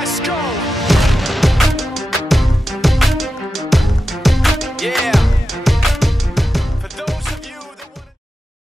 Let's go. Yeah.